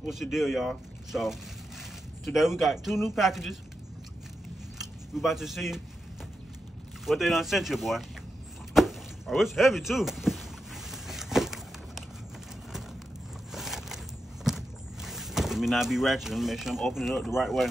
what's the deal, y'all? So today we got two new packages. We about to see what they done sent you, boy. Oh, it's heavy too. Let me not be ratchet. Let me make sure I'm opening it up the right way.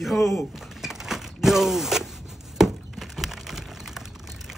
Yo, yo.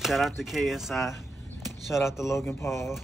Shout out to KSI. Shout out to Logan Paul.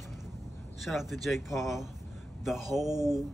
Shout out to Jake Paul. The whole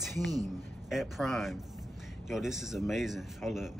team at Prime. Yo, this is amazing. Hold up.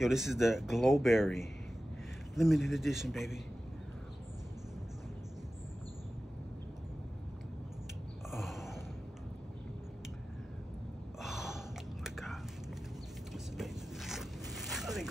Yo, this is the Glowberry. Limited edition, baby. Oh. Oh my God. It's amazing.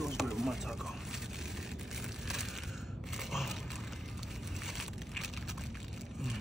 Goes great with my taco. Mm.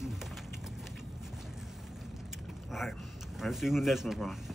Mm. All right, let's see who the next one from.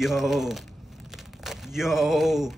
Yo, yo,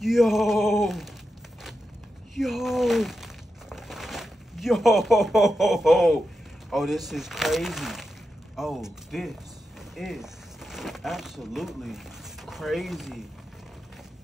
yo, yo, yo. Oh, this is crazy. Oh, this is absolutely crazy.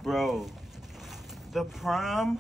Bro, the prime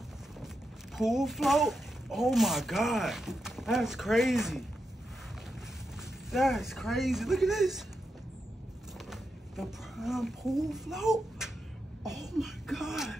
pool float? Oh my God, that's crazy. That's crazy. Look at this. The prime pool float? Oh my God.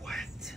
What?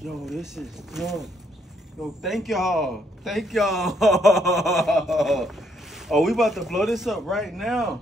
Yo, this is good. Yo, thank y'all. Thank y'all. oh, we about to blow this up right now.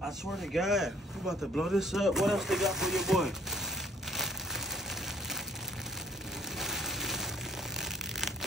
I swear to God, we about to blow this up. What else they got for your boy?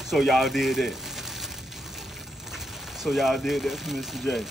So y'all did it. So y'all did that for Mr. J.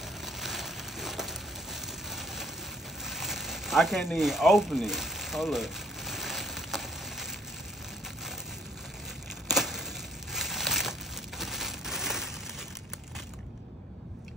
I can't even open it. Hold up.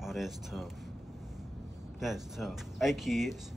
Oh, that's tough. That's tough. Hey, kids,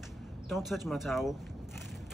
don't touch my towel.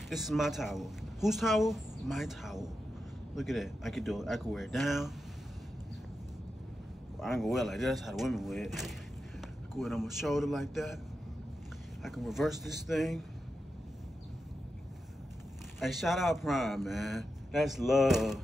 This is my towel. Whose towel? My towel. Look at that. I can do it. I can wear it down. I don't go wear it like that. That's how the women wear it. I wear it on my shoulder like that. I can reverse this thing. Hey, shout out Prime, man. That's love.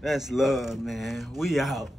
That's love, man. We out.